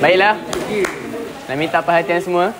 Baiklah. Nak minta perhatian semua.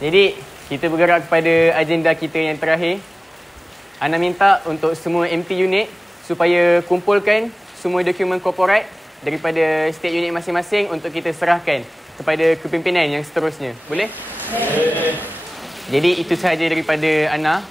Jadi, kita bergerak kepada agenda kita yang terakhir. Ana minta untuk semua MP unit supaya kumpulkan semua dokumen korporat daripada state unit masing-masing untuk kita serahkan kepada kepimpinan yang seterusnya. Boleh? Boleh. Jadi itu sahaja daripada Ana.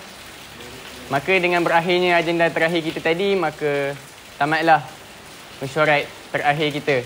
Maka dengan berakhirnya agenda terakhir kita tadi, maka tamatlah mesyuarat terakhir kita.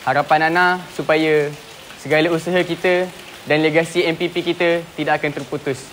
Harapan Ana supaya segala usaha kita dan legasi MPP kita tidak akan terputus.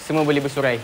Semua boleh bersurai.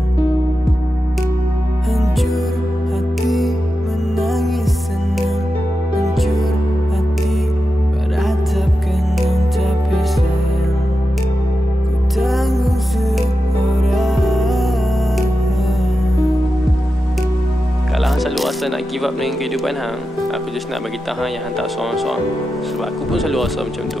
Kehidupan hang Aku just nak bagi tahan yang hang tak seorang-seorang. Sebab aku pun selalu rasa macam tu.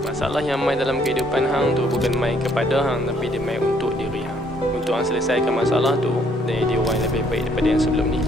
Masalah yang main dalam kehidupan hang tu Bukan main kepada hang Tapi dia main untuk diri hang. Untuk hang selesaikan masalah tu Dan dia orang yang lebih baik daripada yang sebelum ni.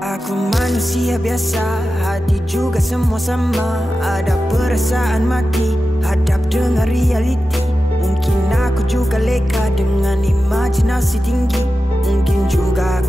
Aku manusia biasa Hati juga semua sama Ada perasaan mati Hadap dengan realiti. Mungkin aku juga leka Dengan imajinasi tinggi. Mungkin juga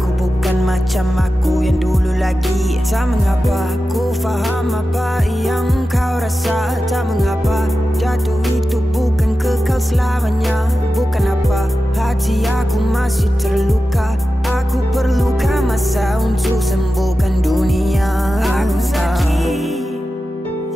bukan macam aku yang dulu lagi. Tak mengapa aku faham apa yang kau rasa. Tak mengapa jatuh itu bukan kekal selamanya. Bukan apa hati aku masih terluka. Aku perlukan masa untuk sembuhkan dunia. Aku sakit.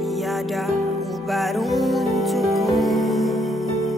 Tiada ubat untukku.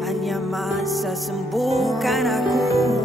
Hanya masa sembuhkan aku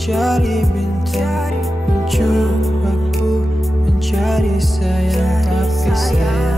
mencari bintang Mencoba ku mencari sayang Tapi sayang